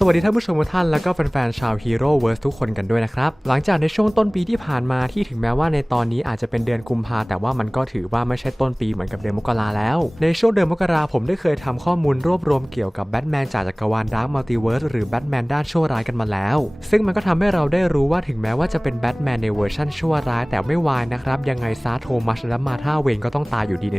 สวัสดีท่านผู้ชมทุกท่านแล้วก็แฟนๆชาวฮีโร่เวิร์สทุกคนกันด้วยนะครับ หลังจากในช่วงต้นปีที่ผ่านมาที่ถึงแม้ว่าในตอนนี้อาจจะเป็นเดือนกุมภาแต่ว่ามันก็ถือว่าไม่ใช่ต้นปีเหมือนกับเดือนมกราแล้ว ในช่วงเดือนมกราผมได้เคยทำข้อมูลรวบรวมเกี่ยวกับแบทแมนจากจักรวาลดาร์กมัลติเวิร์สหรือแบทแมนด้านชั่วร้ายกันมาแล้ว ซึ่งมันก็ทำให้เราได้รู้ว่าถึงแม้ว่าจะเป็นแบทแมนในเวอร์ชั่นชั่วร้ายแต่ไม่วายนะครับยังไงซาโทมัสและมาธาเวนก็ต้องตายอยู่ดีใน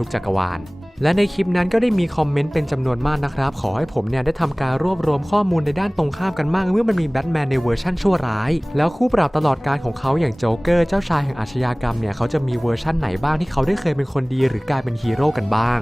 ทุกจักรวาล และในคลิปนั้นก็ได้มีคอมเมนต์เป็นจำนวนมากนะครับ ขอให้ผมเนี่ยได้ทำการรวบรวมข้อมูลในด้านตรงข้ามกันมากเมื่อมันมีแบทแมนในเวอร์ชั่นชั่วร้าย แล้วคู่ปรับตลอดการของเขาอย่างโจ๊กเกอร์เจ้าชายแห่งอาชญากรรมเนี่ยเขาจะมีเวอร์ชั่นไหนบ้างที่เขาได้เคยเป็นคนดีหรือกลายเป็นฮีโร่กันบ้าง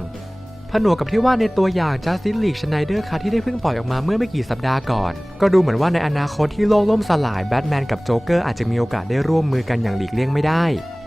ผนวกกับที่ว่าในตัวอย่าง Justice League Schneider คัทที่ได้เพิ่งปล่อยออกมาเมื่อไม่กี่สัปดาห์ก่อน ก็ดูเหมือนว่าในอนาคตที่โลกล่มสลายแบทแมนกับโจ๊กเกอร์อาจจะมีโอกาสได้ร่วมมือกันอย่างหลีกเลี่ยงไม่ได้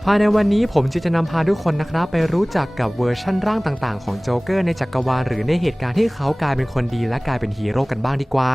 ภายในวันนี้ผมจึงจะนำพาทุกคนนะครับไปรู้จักกับเวอร์ชั่นร่างต่างๆ ของโจ๊กเกอร์ในจักรวาลหรือในเหตุการณ์ที่เขากลายเป็นคนดีและกลายเป็นฮีโร่กันบ้างดีกว่า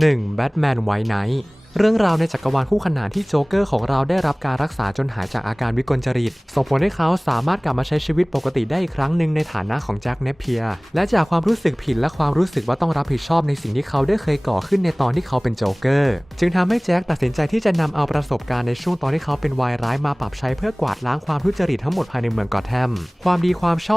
หนึ่งแบทแมนไวท์ไนท์ เรื่องราวในจักรวาลคู่ขนานที่โจ๊กเกอร์ของเราได้รับการรักษาจนหายจากอาการวิกลจริต ส่งผลให้เขาสามารถกลับมาใช้ชีวิตปกติได้อีกครั้งหนึ่งในฐานะของแจ็คเนปเพียและจากความรู้สึกผิดและความรู้สึกว่าต้องรับผิดชอบในสิ่งที่เขาได้เคยก่อขึ้นในตอนที่เขาเป็นโจ๊กเกอร์ จึงทำให้แจ็คตัดสินใจที่จะนำเอาประสบการณ์ในช่วงตอนที่เขาเป็นวายร้ายมาปรับใช้เพื่อกวาดล้างความทุจริตทั้งหมดภายในเมืองกอแทมความดีความชอ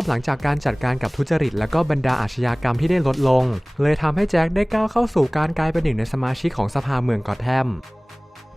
บหลังจากการจัดการกับทุจริต และก็บรรดาอาชญากรรมที่ได้ลดลง เลยทำให้แจ็คได้ก้าวเข้าสู่การกลายเป็นหนึ่งในสมาชิกของสภาเมืองกอแทม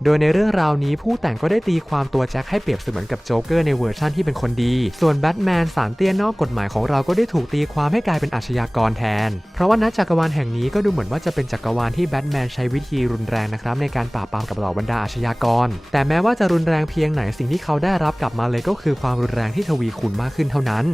โดยในเรื่องราวนี้ผู้แต่งก็ได้ตีความตัวแจ็คให้เปรียบเสมือนกับโจ๊กเกอร์ในเวอร์ชั่นที่เป็นคนดี ส่วนแบทแมนสารเตี้ยนอกกฎหมายของเราก็ได้ถูกตีความให้กลายเป็นอาชญากรแทน เพราะว่าณจักรวาลแห่งนี้ก็ดูเหมือนว่าจะเป็นจักรวาลที่แบทแมนใช้วิธีรุนแรงนะครับในการปราบปรามกับเหล่าบรรดาอาชญากร แต่แม้ว่าจะรุนแรงเพียงไหนสิ่งที่เขาได้รับกลับมาเลยก็คือความรุนแรงที่ทวีคูณมากขึ้นเท่านั้น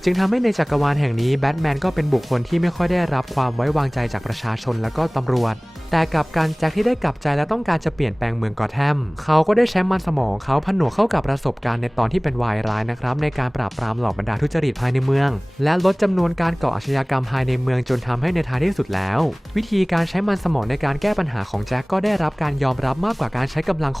จึงทำให้ในจักรวาลแห่งนี้แบทแมนก็เป็นบุคคลที่ไม่ค่อยได้รับความไว้วางใจจากประชาชนและก็ตำรวจ แต่กับการแจ็คที่ได้กลับใจและต้องการจะเปลี่ยนแปลงเมืองกอแทมเขาก็ได้ใช้มันสมองเขาผนวกเข้ากับประสบการณ์ในตอนที่เป็นวายร้ายนะครับในการปราบปรามเหล่าบรรดาทุจริตภายในเมือง และลดจำนวนการก่ออาชญากรรมภายในเมืองจนทำให้ในท้ายที่สุดแล้ว วิธีการใช้มันสมองในการแก้ปัญหาของแจ็คก็ได้รับการยอมรับมากกว่าการใช้กำลังข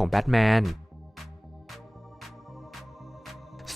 องแบทแมน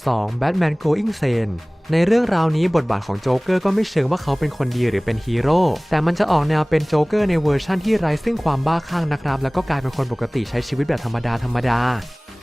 2. Batman Going Sane ในเรื่องราวนี้บทบาทของโจ๊กเกอร์ก็ไม่เชิงว่าเขาเป็นคนดีหรือเป็นฮีโร่แต่มันจะออกแนวเป็นโจ๊กเกอร์ในเวอร์ชั่นที่ไร้ซึ่งความบ้าคลั่งนะครับ แล้วก็กลายเป็นคนปกติใช้ชีวิตแบบธรรมดาธรรมดา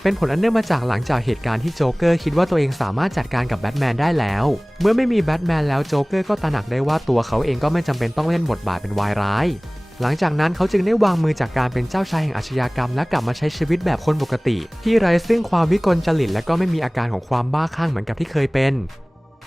เป็นผลอันเนื่องมาจากหลังจากเหตุการณ์ที่โจ๊กเกอร์คิดว่าตัวเองสามารถจัดการกับแบทแมนได้แล้ว เมื่อไม่มีแบทแมนแล้วโจ๊กเกอร์ก็ตระหนักได้ว่าตัวเขาเองก็ไม่จำเป็นต้องเล่นบทบาทเป็นวายร้าย หลังจากนั้นเขาจึงได้วางมือจากการเป็นเจ้าชายแห่งอาชญากรรม และกลับมาใช้ชีวิตแบบคนปกติ ที่ไร้ซึ่งความวิกลจริตและก็ไม่มีอาการของความบ้าคลั่งเหมือนกับที่เคยเป็น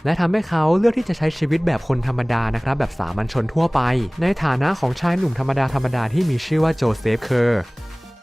และทำให้เขาเลือกที่จะใช้ชีวิตแบบคนธรรมดานะครับแบบสามัญชนทั่วไป ในฐานะของชายหนุ่มธรรมดาธรรมดาที่มีชื่อว่าโจเซฟเคอร์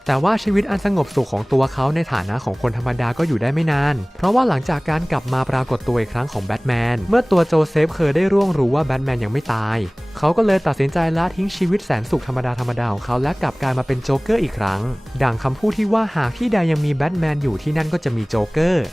แต่ว่าชีวิตอันสงบสุขของตัวเขาในฐานะของคนธรรมดาก็อยู่ได้ไม่นาน เพราะว่าหลังจากการกลับมาปรากฏตัวอีกครั้งของแบทแมน เมื่อตัวโจเซฟเคอร์ได้ร่วงรู้ว่าแบทแมนยังไม่ตาย เขาก็เลยตัดสินใจละทิ้งชีวิตแสนสุขธรรมดาธรรมดาของเขาและกลับกลายมาเป็นโจ๊กเกอร์อีกครั้ง ดังคำพูดที่ว่าหากที่ใดยังมีแบทแมนอยู่ที่นั่นก็จะมีโจ๊กเกอร์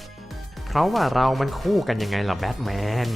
เพราะว่าเรามันคู่กันยังไงล่ะแบทแมน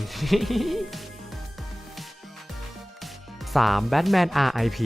3. แบทแมน RIP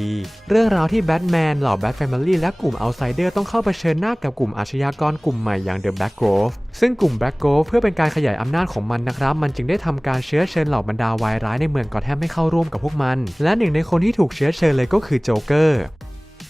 เรื่องราวที่แบทแมนเหล่าแบทแฟมิลี่และกลุ่มเอาไซเดอร์ต้องเข้าเผชิญหน้ากับกลุ่มอาชญากรกลุ่มใหม่อย่าง The Black Grove ซึ่งกลุ่ม Black Grove เพื่อเป็นการขยายอำนาจของมันนะครับ มันจึงได้ทำการเชื้อเชิญเหล่าบรรดาวายร้ายในเมืองกอแทมให้เข้าร่วมกับพวกมัน และหนึ่งในคนที่ถูกเชื้อเชิญเลยก็คือโจเกอร์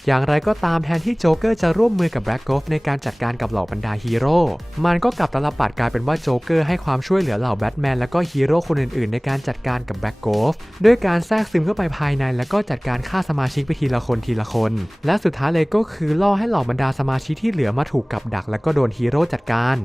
อย่างไรก็ตามแทนที่โจ๊กเกอร์จะร่วมมือกับแบล็กโกฟในการจัดการกับเหล่าบรรดาฮีโร่ มันก็กลับตลปัดกลายเป็นว่าโจ๊กเกอร์ให้ความช่วยเหลือเหล่าแบทแมนและก็ฮีโร่คนอื่นๆ ในการจัดการกับแบล็กโกฟด้วยการแทรกซึมเข้าไปภายใน แล้วก็จัดการฆ่าสมาชิกไปทีละคนทีละคน และสุดท้ายเลยก็คือล่อให้เหล่าบรรดาสมาชิกที่เหลือมาถูกกับดัก แล้วก็โดนฮีโร่จัดการ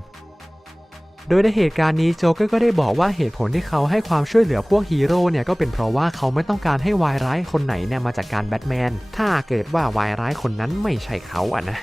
โดยในเหตุการณ์นี้โจ๊กเกอร์ก็ได้บอกว่าเหตุผลที่เขาให้ความช่วยเหลือพวกฮีโร่เนี่ยก็เป็นเพราะว่าเขาไม่ต้องการให้วายร้ายคนไหนเนี่ยมาจัดการแบทแมน ถ้าเกิดว่าวายร้ายคนนั้นไม่ใช่เขาอะนะ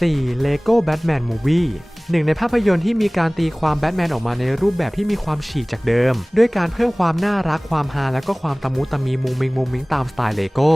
4. Lego Batman Movie หนึ่งในภาพยนตร์ที่มีการตีความแบทแมนออกมาในรูปแบบที่มีความฉีกจากเดิม ด้วยการเพิ่มความน่ารักความฮาและก็ความตะมุตะมีมุงมิงมุงมิงตามสไตล์เลโก้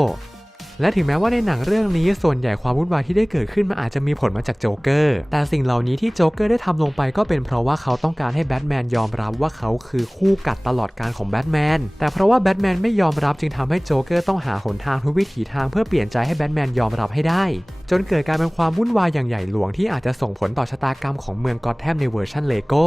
และถึงแม้ว่าในหนังเรื่องนี้ส่วนใหญ่ความวุ่นวายที่ได้เกิดขึ้นมันอาจจะมีผลมาจากโจ๊กเกอร์ แต่สิ่งเหล่านี้ที่โจ๊กเกอร์ได้ทำลงไปก็เป็นเพราะว่าเขาต้องการให้แบทแมนยอมรับว่าเขาคือคู่กัดตลอดการของแบทแมน แต่เพราะว่าแบทแมนไม่ยอมรับจึงทำให้โจ๊กเกอร์ต้องหาหนทางทุกวิถีทางเพื่อเปลี่ยนใจให้แบทแมนยอมรับให้ได้ จนเกิดการเป็นความวุ่นวายอย่างใหญ่หลวงที่อาจจะส่งผลต่อชะตากรรมของเมืองกอตแทมในเวอร์ชันเลโก้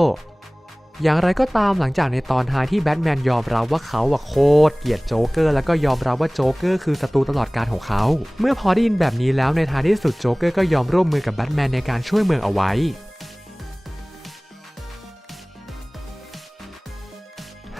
อย่างไรก็ตามหลังจากในตอนท้ายที่แบทแมนยอมรับว่าเขาอะโคตรเกลียดโจ๊กเกอร์แล้วก็ยอมรับว่าโจ๊กเกอร์คือศัตรูตลอดการของเขา เมื่อพอได้ยินแบบนี้แล้วในท้ายที่สุดโจ๊กเกอร์ก็ยอมร่วมมือกับแบทแมนในการช่วยเมืองเอาไว้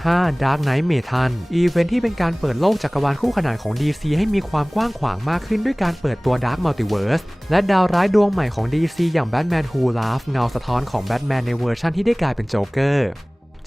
5 Dark Knight Metal อีเวนท์ที่เป็นการเปิดโลกจักรวาลคู่ขนานของ DC ให้มีความกว้างขวางมากขึ้นด้วยการเปิดตัว Dark Multiverse และดาวร้ายดวงใหม่ของ DC อย่าง Batman Who Laughs เงาสะท้อนของแบทแมนในเวอร์ชันที่ได้กลายเป็นโจ๊กเกอร์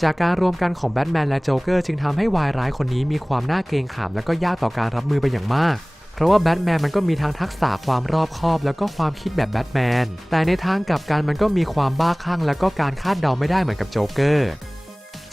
จากการรวมกันของแบทแมนและโจ๊กเกอร์จึงทำให้วายร้ายคนนี้มีความน่าเกรงขามและก็ยากต่อการรับมือเป็นอย่างมาก เพราะว่าแบทแมนมันก็มีทั้งทักษะความรอบคอบ แล้วก็ความคิดแบบแบทแมน แต่ในทางกลับกันมันก็มีความบ้าคลั่ง แล้วก็การคาดเดาไม่ได้เหมือนกับโจ๊กเกอร์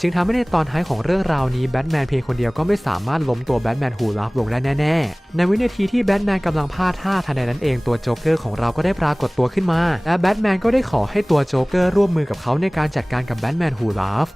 จึงทำให้ในตอนท้ายของเรื่องราวนี้แบทแมนเพียงคนเดียวก็ไม่สามารถล้มตัวแบทแมนฮูลับลงได้แน่ๆ ในวินาทีที่แบทแมนกำลังพลาดท่าทันใดนั้นเองตัวโจ๊กเกอร์ของเราก็ได้ปรากฏตัวขึ้นมา และแบทแมนก็ได้ขอให้ตัวโจ๊กเกอร์ร่วมมือกับเขาในการจัดการกับแบทแมนฮูลับ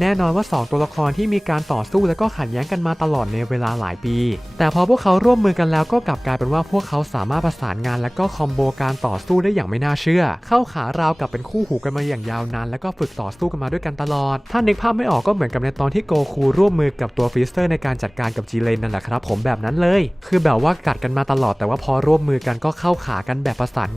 แน่นอนว่า 2 ตัวละครที่มีการต่อสู้และก็ขัดแย้งกันมาตลอดในเวลาหลายปี แต่พอพวกเขาร่วมมือกันแล้วก็กลับกลายเป็นว่าพวกเขาสามารถประสานงานและก็คอมโบการต่อสู้ได้อย่างไม่น่าเชื่อ เข้าขาราวกับเป็นคู่หูกันมาอย่างยาวนานและก็ฝึกต่อสู้กันมาด้วยกันตลอด ถ้านึกภาพไม่ออกก็เหมือนกับในตอนที่โกคูร่วมมือกับตัวฟิสเตอร์ในการจัดการกับจีเลนนั่นแหละครับ ผมแบบนั้นเลย คือแบบว่ากัดกันมาตลอด แต่ว่าพอร่วมมือกันก็เข้าขากันแบบประสาน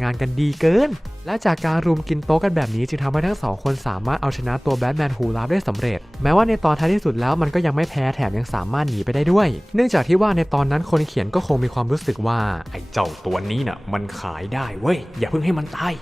งานกันดีเกิน และจากการรุมกินโต๊ะกันแบบนี้จึงทำให้ทั้งสองคนสามารถเอาชนะตัวแบทแมนฮูลาฟได้สำเร็จแม้ว่าในตอนท้ายที่สุดแล้วมันก็ยังไม่แพ้แถมยังสามารถหนีไปได้ด้วย เนื่องจากที่ว่าในตอนนั้นคนเขียนก็คงมีความรู้สึกว่า ไอ้เจ้าตัวนี้น่ะมันขายได้เว้ยอย่าเพิ่งให้มันตาย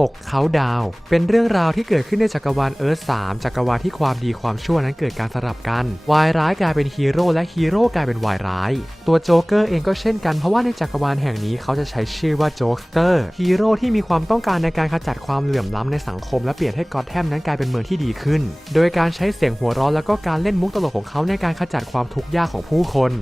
6. เขาดาว เป็นเรื่องราวที่เกิดขึ้นในจักรวาลเอิร์ธ3จักรวาลที่ความดีความชั่วนั้นเกิดการสลับกัน วายร้ายกลายเป็นฮีโร่และฮีโร่กลายเป็นวายร้าย ตัวโจ๊กเกอร์เองก็เช่นกันเพราะว่าในจักรวาลแห่งนี้เขาจะใช้ชื่อว่าโจ๊กเตอร์ฮีโร่ที่มีความต้องการในการขจัดความเหลื่อมล้ำในสังคม และเปลี่ยนให้กอตแทมนั้นกลายเป็นเมืองที่ดีขึ้น โดยการใช้เสียงหัวเราะและก็การเล่นมุกตลกของเขาในการขจัดความทุกข์ยากของผู้คน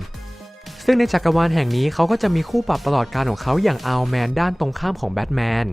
ซึ่งในจักรวาลแห่งนี้เขาก็จะมีคู่ปรับตลอดการของเขาอย่างอัลแมนด้านตรงข้ามของแบทแมน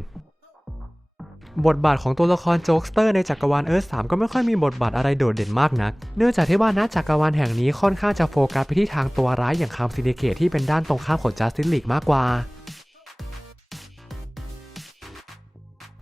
บทบาทของตัวละครโจ๊กสเตอร์ในจักรวาลเอิร์ธ3ก็ไม่ค่อยมีบทบาทอะไรโดดเด่นมากนัก เนื่องจากที่ว่าณจักรวาลแห่งนี้ค่อนข้างจะโฟกัสไปที่ทางตัวร้ายอย่างคามซินดิเกตที่เป็นด้านตรงข้ามของ Justice League มากกว่า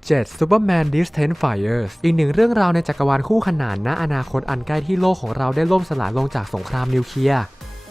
7. Superman Distant Fires อีกหนึ่งเรื่องราวในจักรวาลคู่ขนานณอนาคตอันใกล้ที่โลกของเราได้ล่มสลายลงจากสงครามนิวเคลียร์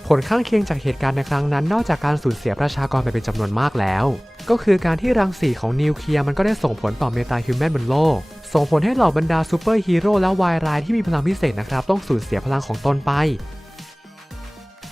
ผลข้างเคียงจากเหตุการณ์ในครั้งนั้น นอกจากการสูญเสียประชากรไปเป็นจำนวนมากแล้ว ก็คือการที่รังสีของนิวเคลียร์มันก็ได้ส่งผลต่อเมตาฮิวแมนบนโลก ส่งผลให้เหล่าบรรดาซูเปอร์ฮีโร่และวายร้ายที่มีพลังพิเศษนะครับ ต้องสูญเสียพลังของตนไป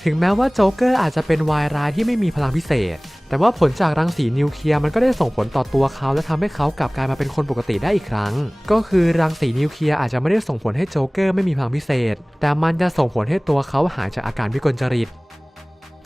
ถึงแม้ว่าโจ๊กเกอร์อาจจะเป็นวายร้ายที่ไม่มีพลังพิเศษ แต่ว่าผลจากรังสีนิวเคลียร์มันก็ได้ส่งผลต่อตัวเขาและทำให้เขากลับกลายมาเป็นคนปกติได้อีกครั้ง ก็คือรังสีนิวเคลียร์อาจจะไม่ได้ส่งผลให้โจ๊กเกอร์ไม่มีพลังพิเศษ แต่มันจะส่งผลให้ตัวเขาหายจากอาการวิกลจริต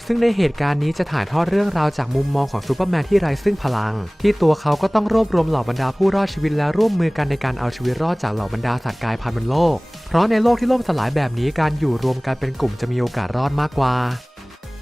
ซึ่งในเหตุการณ์นี้จะถ่ายทอดเรื่องราวจากมุมมองของซูเปอร์แมนที่ไร้ซึ่งพลัง ที่ตัวเขาก็ต้องรวบรวมเหล่าบรรดาผู้รอดชีวิตและร่วมมือกันในการเอาชีวิตรอดจากเหล่าบรรดาสัตว์กายพันธุ์บนโลก เพราะในโลกที่ล่มสลายแบบนี้การอยู่รวมกันเป็นกลุ่มจะมีโอกาสรอดมากกว่า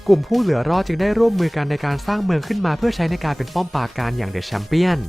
กลุ่มผู้เหลือรอดจึงได้ร่วมมือกันในการสร้างเมืองขึ้นมาเพื่อใช้ในการเป็นป้อมปราการอย่างเดอะแชมเปี้ยน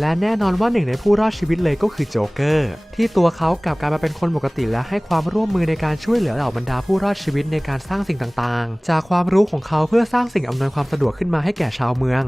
และแน่นอนว่าหนึ่งในผู้รอดชีวิตเลยก็คือโจ๊กเกอร์ ที่ตัวเขากลับกลายมาเป็นคนปกติและให้ความร่วมมือในการช่วยเหลือเหล่าบรรดาผู้รอดชีวิตในการสร้างสิ่งต่างๆ จากความรู้ของเขาเพื่อสร้างสิ่งอำนวยความสะดวกขึ้นมาให้แก่ชาวเมือง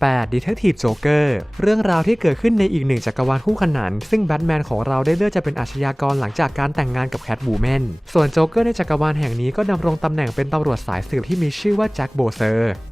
8. Detective Joker เรื่องราวที่เกิดขึ้นในอีกหนึ่งจักรวาลคู่ขนานซึ่งแบทแมนของเราได้เลือกจะเป็นอาชญากรหลังจากการแต่งงานกับแคทบูแมนส่วนโจ๊กเกอร์ในจักรวาลแห่งนี้ก็ดำรงตำแหน่งเป็นตำรวจสายสืบที่มีชื่อว่าแจ็คโบเซอร์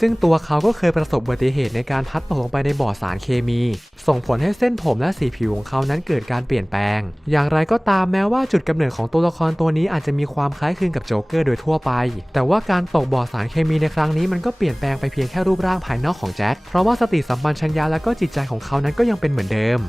ซึ่งตัวเขาก็เคยประสบอุบัติเหตุในการพัดตกลงไปในบ่อสารเคมี ส่งผลให้เส้นผมและสีผิวของเขานั้นเกิดการเปลี่ยนแปลง อย่างไรก็ตามแม้ว่าจุดกำเนิดของตัวละครตัวนี้อาจจะมีความคล้ายคลึงกับโจ๊กเกอร์โดยทั่วไป แต่ว่าการตกบ่อสารเคมีในครั้งนี้มันก็เปลี่ยนแปลงไปเพียงแค่รูปร่างภายนอกของแจ็คเพราะว่าสติสัมปชัญญะและก็จิตใจของเขานั้นก็ยังเป็นเหมือนเดิม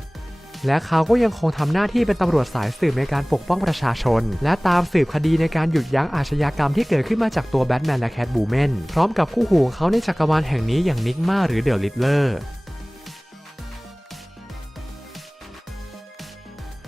และเขาก็ยังคงทำหน้าที่เป็นตำรวจสายสืบในการปกป้องประชาชน และตามสืบคดีในการหยุดยั้งอาชญากรรมที่เกิดขึ้นมาจากตัวแบทแมนและแคทบูแมนพร้อมกับคู่หูของเขาในจักรวาลแห่งนี้อย่างนิกมาหรือเดอะลิทเลอร์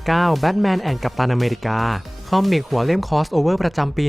9. แบทแมนแอนด์กัปตันอเมริกาคอมิกหัวเล่มคอสโอเวอร์ประจำปี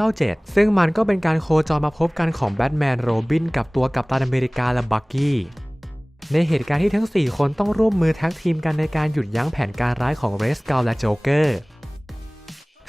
1997 ซึ่งมันก็เป็นการโคจรมาพบกันของแบทแมนโรบินกับตัวกัปตันอเมริกาและบักกี้ ในเหตุการณ์ที่ทั้ง 4 คนต้องร่วมมือแท็กทีมกันในการหยุดยั้งแผนการร้ายของเรสกาและโจ๊กเกอร์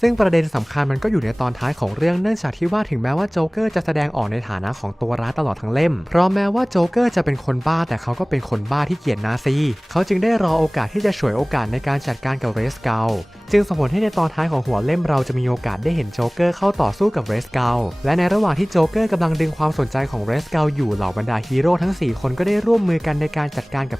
ซึ่งประเด็นสำคัญมันก็อยู่ในตอนท้ายของเรื่องเนื่องจากที่ว่าถึงแม้ว่าโจ๊กเกอร์จะแสดงออกในฐานะของตัวร้ายตลอดทั้งเล่ม เพราะแม้ว่าโจ๊กเกอร์จะเป็นคนบ้าแต่เขาก็เป็นคนบ้าที่เกลียดนาซี เขาจึงได้รอโอกาสที่จะฉวยโอกาสในการจัดการกับเรสเกลจึงส่งผลให้ในตอนท้ายของหัวเล่มเราจะมีโอกาสได้เห็นโจ๊กเกอร์เข้าต่อสู้กับเรสเกลและในระหว่างที่โจ๊กเกอร์กำลังดึงความสนใจของเรสเกลอยู่เหล่าบรรดาฮีโร่ทั้ง 4 คนก็ได้ร่วมมือกันในการจัดการกับ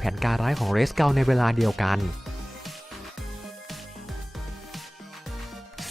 แผนการร้ายของเรสเกลในเวลาเดียวกัน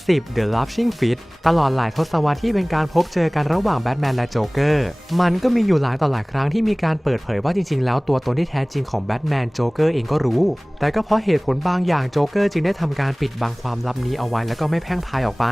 10 The Laughing Fit ตลอดหลายทศวรรษที่เป็นการพบเจอกันระหว่างแบทแมนและโจ๊กเกอร์ มันก็มีอยู่หลายต่อหลายครั้งที่มีการเปิดเผยว่าจริงๆ แล้วตัวตนที่แท้จริงของแบทแมนโจ๊กเกอร์เองก็รู้ แต่ก็เพราะเหตุผลบางอย่างโจ๊กเกอร์จึงได้ทำการปิดบังความลับนี้เอาไว้แล้วก็ไม่แพร่งพายออกไป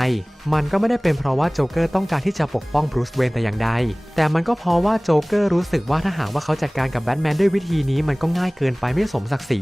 มันก็ไม่ได้เป็นเพราะว่าโจ๊กเกอร์ต้องการที่จะปกป้องบรูซเวนแต่อย่างใด แต่มันก็เพราะว่าโจ๊กเกอร์รู้สึกว่าถ้าหากว่าเขาจัดการกับแบทแมนด้วยวิธีนี้มันก็ง่ายเกินไปไม่สมศักดิ์ศรี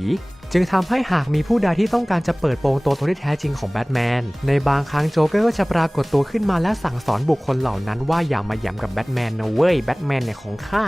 จึงทำให้หากมีผู้ใดที่ต้องการจะเปิดโปงตัวตนที่แท้จริงของแบทแมน ในบางครั้งโจ๊กเกอร์ก็จะปรากฏตัวขึ้นมาและสั่งสอนบุคคลเหล่านั้นว่าอย่ามาหย้ำกับแบทแมนนะเว้ยแบทแมนเนี่ยของข้า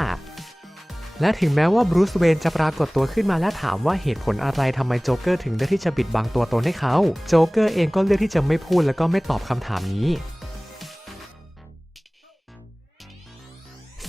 และถึงแม้ว่าบรูซเวนจะปรากฏตัวขึ้นมาและถามว่าเหตุผลอะไรทำไมโจ๊กเกอร์ถึงเลือกที่จะปิดบังตัวตนให้เขา โจ๊กเกอร์เองก็เลือกที่จะไม่พูดแล้วก็ไม่ตอบคำถามนี้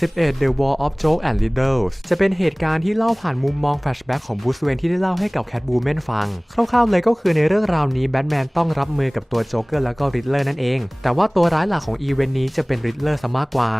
11 The War of Joke and Riddles จะเป็นเหตุการณ์ที่เล่าผ่านมุมมองแฟลชแบ็กของบูสเวนที่ได้เล่าให้กับแคทบูแมนฟัง คร่าวๆเลยก็คือในเรื่องราวนี้แบทแมนต้องรับมือกับตัวโจ๊กเกอร์แล้วก็ริดเลอร์นั่นเอง แต่ว่าตัวร้ายหลักของอีเวนต์นี้จะเป็นริดเลอร์ซะมากกว่า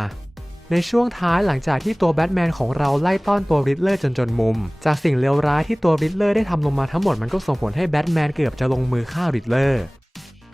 ในช่วงท้ายหลังจากที่ตัวแบทแมนของเราไล่ต้อนตัวริดเลอร์จนจนมุม จากสิ่งเลวร้ายที่ตัวริดเลอร์ได้ทำลงมาทั้งหมดมันก็ส่งผลให้แบทแมนเกือบจะลงมือฆ่าริดเลอร์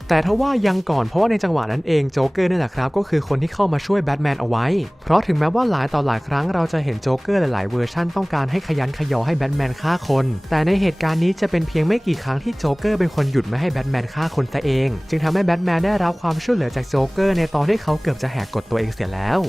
แต่ถ้าว่ายังก่อนเพราะว่าในจังหวะนั้นเองโจ๊กเกอร์นี่แหละครับก็คือคนที่เข้ามาช่วยแบทแมนเอาไว้ เพราะถึงแม้ว่าหลายต่อหลายครั้งเราจะเห็นโจ๊กเกอร์หลายๆเวอร์ชั่นต้องการให้ขยันขยอให้แบทแมนฆ่าคน แต่ในเหตุการณ์นี้จะเป็นเพียงไม่กี่ครั้งที่โจ๊กเกอร์เป็นคนหยุดไม่ให้แบทแมนฆ่าคนแต่เอง จึงทำให้แบทแมนได้รับความช่วยเหลือจากโจ๊กเกอร์ในตอนที่เขาเกือบจะแหกกฎตัวเองเสียแล้ว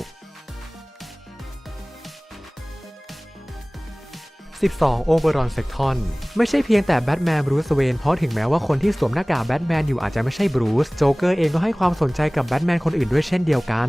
12โอเบรอนเซกทอนไม่ใช่เพียงแต่แบทแมนบรูซเวนเพราะถึงแม้ว่าคนที่สวมหน้ากากแบทแมนอยู่อาจจะไม่ใช่บรูซโจ๊กเกอร์เองก็ให้ความสนใจกับแบทแมนคนอื่นด้วยเช่นเดียวกัน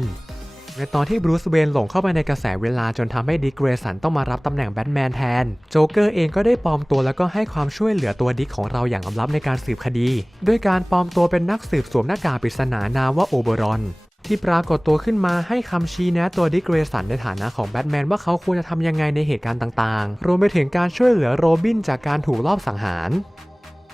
ในตอนที่บรูซเวนหลงเข้าไปในกระแสเวลาจนทำให้ดิกเกรสันต้องมารับตำแหน่งแบทแมนแทน โจ๊กเกอร์เองก็ได้ปลอมตัวแล้วก็ให้ความช่วยเหลือตัวดิกของเราอย่างลับในการสืบคดี ด้วยการปลอมตัวเป็นนักสืบสวมหน้ากากปริศนานามว่าโอเบรอน ที่ปรากฏตัวขึ้นมาให้คำชี้แนะตัวดิกเกรสันในฐานะของแบทแมนว่าเขาควรจะทำยังไงในเหตุการณ์ต่างๆ รวมไปถึงการช่วยเหลือโรบินจากการถูกลอบสังหาร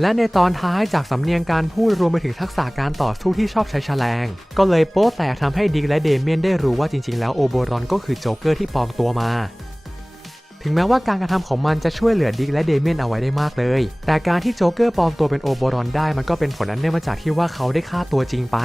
และในตอนท้ายจากสำเนียงการพูดรวมไปถึงทักษะการต่อสู้ที่ชอบใช้แฉลง ก็เลยโป๊แตกทำให้ดิกและเดเมียนได้รู้ว่าจริงๆ แล้วโอโบรอนก็คือโจ๊กเกอร์ที่ปลอมตัวมา ถึงแม้ว่าการกระทำของมันจะช่วยเหลือดิกและเดเมียนเอาไว้ได้มากเลย แต่การที่โจ๊กเกอร์ปลอมตัวเป็นโอโบรอนได้มันก็เป็นผลอันเนื่องมาจากที่ว่าเขาได้ฆ่าตัวจริงไป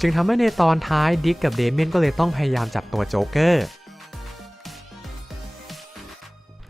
จึงทำให้ในตอนท้ายดิกกับเดเมียนก็เลยต้องพยายามจับตัวโจ๊กเกอร์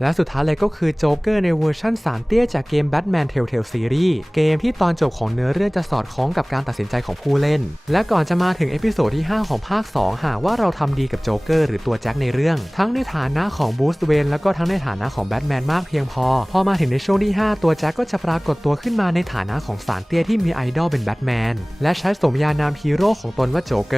และสุดท้ายเลยก็คือโจ๊กเกอร์ในเวอร์ชั่นสารเตี้ยจากเกม Batman Telltale Series เกมที่ตอนจบของเนื้อเรื่องจะสอดคล้องกับการตัดสินใจของผู้เล่น และก่อนจะมาถึงเอพิโซดที่ 5 ของภาค 2 หากว่าเราทำดีกับโจ๊กเกอร์หรือตัวแจ็คในเรื่อง ทั้งในฐานะของบูสตเวนแล้วก็ทั้งในฐานะของแบทแมนมากเพียงพอ พอมาถึงในช่วงที่ 5 ตัวแจ็คก็จะปรากฏตัวขึ้นมาในฐานะของสารเตี้ยที่มีไอดอลเป็นแบทแมนและใช้สมญานามฮีโร่ของตนว่าโจ๊กเก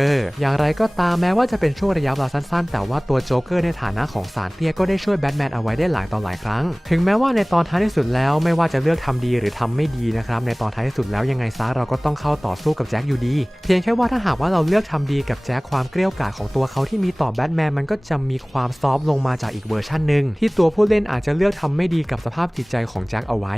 อร์อย่างไรก็ตามแม้ว่าจะเป็นช่วงระยะเวลาสั้น ๆ แต่ว่าตัวโจ๊กเกอร์ในฐานะของสารเตี้ยก็ได้ช่วยแบทแมนเอาไว้ได้หลายต่อหลายครั้ง ถึงแม้ว่าในตอนท้ายที่สุดแล้วไม่ว่าจะเลือกทำดีหรือทำไม่ดีนะครับในตอนท้ายที่สุดแล้วยังไงซะเราก็ต้องเข้าต่อสู้กับแจ็คอยู่ดี เพียงแค่ว่าถ้าหากว่าเราเลือกทำดีกับแจ็คความเกลี้ยวกล่อมของตัวเขาที่มีต่อแบทแมนมันก็จะมีความซอฟต์ลงมาจากอีกเวอร์ชันหนึ่งที่ตัวผู้เล่นอาจจะเลือกทำไม่ดีกับสภาพจิตใจของแจ็คเอาไว้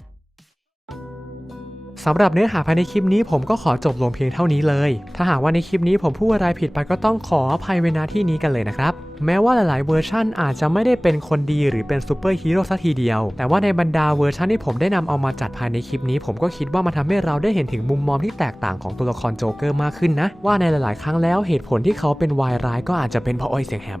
สำหรับเนื้อหาภายในคลิปนี้ผมก็ขอจบลงเพียงเท่านี้เลย ถ้าหากว่าในคลิปนี้ผมพูดอะไรผิดไปก็ต้องขออภัยไว้ณที่นี้กันเลยนะครับ แม้ว่าหลาย ๆ เวอร์ชันอาจจะไม่ได้เป็นคนดีหรือเป็นซูเปอร์ฮีโร่สัทีเดียว แต่ว่าในบรรดาเวอร์ชันที่ผมได้นำเอามาจัดภายในคลิปนี้ ผมก็คิดว่ามันทำให้เราได้เห็นถึงมุมมองที่แตกต่างของตัวละครโจเกอร์มากขึ้นนะ ว่าในหลาย ๆ ครั้งแล้วเหตุผลที่เขาเป็นวายร้ายก็อาจจะเป็นเพราะอ้อยเสียงแหบ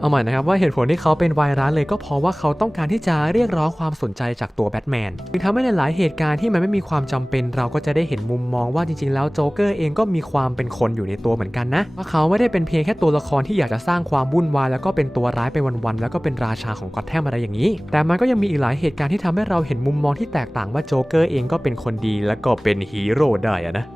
เอาใหม่นะครับว่าเหตุผลที่เขาเป็นวายร้ายเลยก็เพราะว่าเขาต้องการที่จะเรียกร้องความสนใจจากตัวแบทแมนจึงทำให้ในหลายเหตุการณ์ที่มันไม่มีความจำเป็น เราก็จะได้เห็นมุมมองว่าจริงๆ แล้วโจ๊กเกอร์เองก็มีความเป็นคนอยู่ในตัวเหมือนกันนะว่าเขาไม่ได้เป็นเพียงแค่ตัวละครที่อยากจะสร้างความวุ่นวายแล้วก็เป็นตัวร้ายไปวันๆแล้วก็เป็นราชาของก็อตแทมอะไรอย่างนี้ แต่มันก็ยังมีอีกหลายเหตุการณ์ที่ทำให้เราเห็นมุมมองที่แตกต่างว่าโจ๊กเกอร์เองก็เป็นคนดีแล้วก็เป็นฮีโร่ได้อะนะ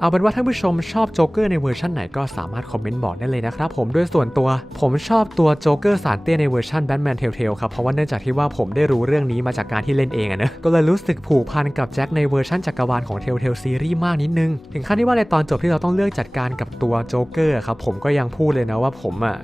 เอาเป็นว่าท่านผู้ชมชอบโจ๊กเกอร์ในเวอร์ชันไหนก็สามารถคอมเมนต์บอกได้เลยนะครับผมด้วยส่วนตัว ผมชอบตัวโจ๊กเกอร์สารเตี้ยในเวอร์ชันแบทแมนเทลเทลครับเพราะว่าเนื่องจากที่ว่าผมได้รู้เรื่องนี้มาจากการที่เล่นเองอะเนอะก็เลยรู้สึกผูกพันกับแจ็คในเวอร์ชันจักรวาลของเทลเทลซีรีส์มากนิดนึง ถึงขั้นที่ว่าในตอนจบที่เราต้องเลือกจัดการกับตัวโจ๊กเกอร์ครับผมก็ยังพูดเลยนะว่าผมอะ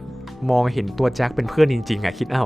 มองเห็นตัวแจ็คเป็นเพื่อนจริงๆอะคิดเอา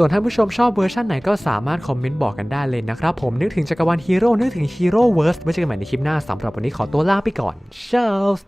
ส่วนท่านผู้ชมชอบเวอร์ชันไหนก็สามารถคอมเมนต์บอกกันได้เลยนะครับ ผมนึกถึงจักรวาลฮีโร่นึกถึงฮีโร่เวิร์สไว้เจอกันใหม่ในคลิปหน้าสำหรับวันนี้ขอตัวลาไปก่อนเชลส์